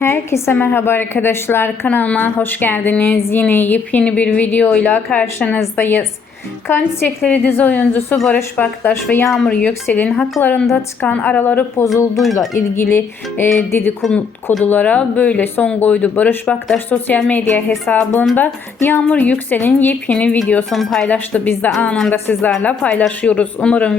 Herkese merhaba arkadaşlar. Kanalıma hoş geldiniz. Yine yepyeni bir videoyla karşınızdayız. Kan Çiçekleri dizi oyuncusu Barış Baktaş ve Yağmur Yüksel'in haklarında çıkan araları bozulduğuyla ilgili e, dedikodulara böyle son koydu. Barış Baktaş sosyal medya hesabında Yağmur Yüksel'in yepyeni videosunu paylaştı. Biz de anında sizlerle paylaşıyoruz. Umarım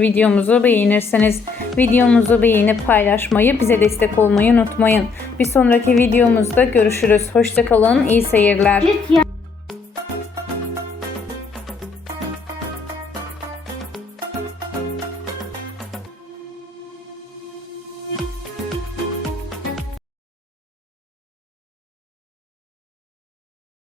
videomuzu beğenirsiniz. Videomuzu beğenip paylaşmayı, bize destek olmayı unutmayın. Bir sonraki videomuzda görüşürüz. Hoşçakalın, iyi seyirler.